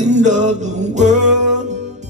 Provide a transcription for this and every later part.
end of the world.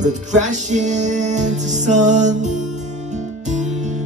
Earth crashing into sun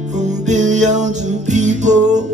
from billions of people.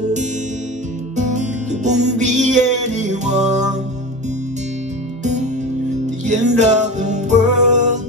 There won't be anyone. The end of the world.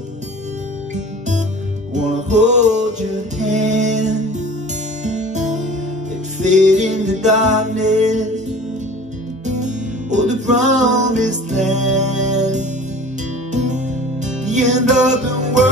Wanna hold your hand and fade into darkness The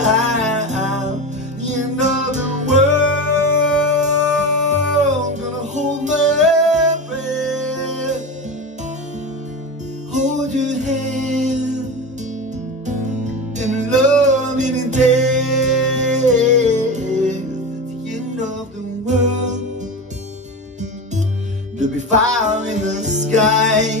there'll be fire in the sky.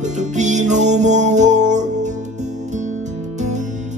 But there'll be no more war.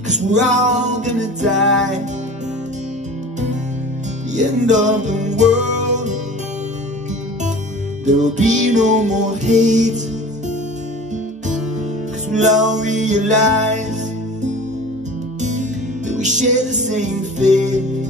Cause we're all gonna die. The end of the world. There will be no more hate. Cause we'll all realize That we share the same fate.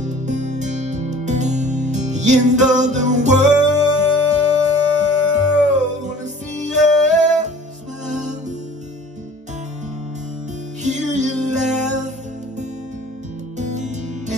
The end of the world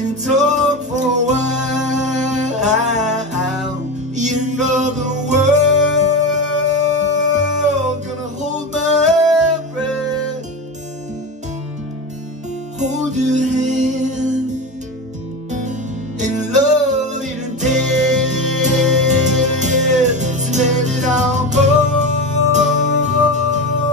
And talk for a while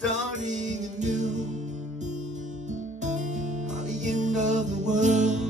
starting anew on the end of the world.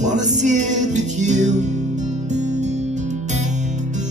Wanna sit with you.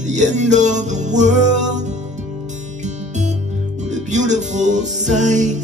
The end of the world with a beautiful sight.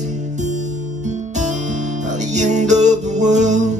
How the end of the world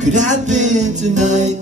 could happen tonight.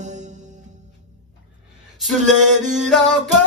So let it all go.